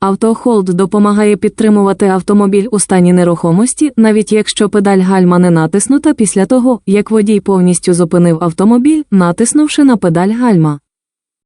Автохолд допомагає підтримувати автомобіль у стані нерухомості, навіть якщо педаль гальма не натиснута після того, як водій повністю зупинив автомобіль, натиснувши на педаль гальма.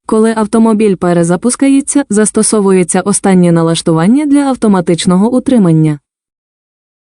Коли автомобіль перезапускається, застосовується останнє налаштування для автоматичного утримання.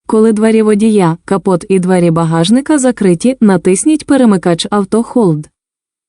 Коли двері водія, капот і двері багажника закриті, натисніть перемикач автохолд.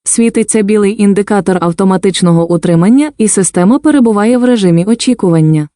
Світиться білий індикатор автоматичного утримання, і система перебуває в режимі очікування.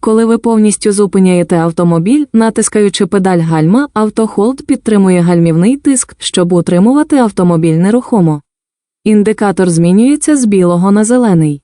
Коли ви повністю зупиняєте автомобіль, натискаючи педаль гальма, автохолд підтримує гальмівний тиск, щоб утримувати автомобіль нерухомо. Індикатор змінюється з білого на зелений.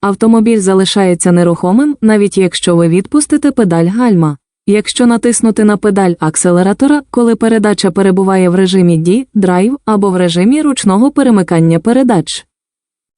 Автомобіль залишається нерухомим, навіть якщо ви відпустите педаль гальма. Якщо натиснути на педаль акселератора, коли передача перебуває в режимі D, драйв або в режимі ручного перемикання передач.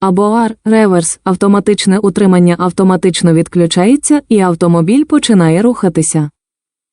Або R, реверс, автоматичне утримання автоматично відключається і автомобіль починає рухатися.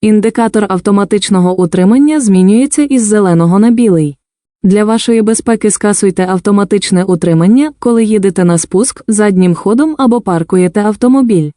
Індикатор автоматичного утримання змінюється із зеленого на білий. Для вашої безпеки скасуйте автоматичне утримання, коли їдете на спуск заднім ходом або паркуєте автомобіль.